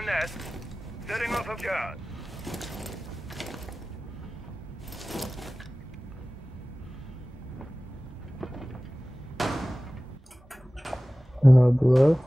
And that. Setting off of guard. Uh, below.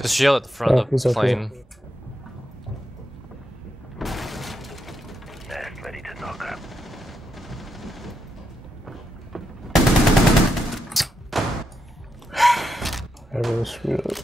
Just shield at the front Oh, of he's the plane. Nest ready to knock up. I really screwed up.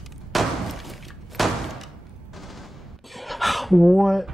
What?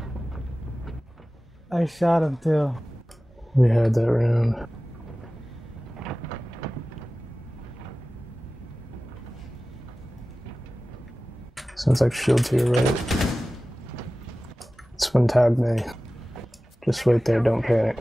I shot him too. We had that round. Sounds like shield to your right. This one tagged me. Just wait there, don't panic.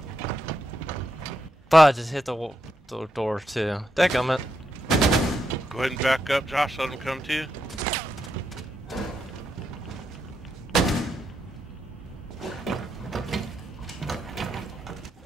But I just hit the, wa- the door too. Dadgummit. Go ahead and back up, Josh. Let him come to you.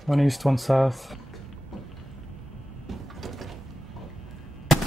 One east, one south.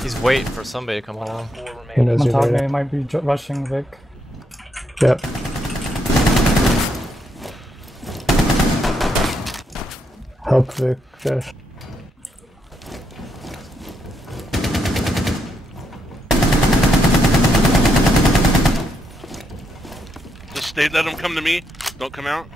He's waiting for somebody to come along. He knows One you're top right. might be rushing Vic. Yep. Help Vic, Josh. Just stay. Let them come to me. Don't come out.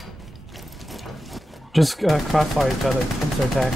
Just uh, crossfire each other. Pincer attack.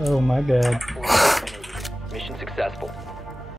Oh my god. Mission successful.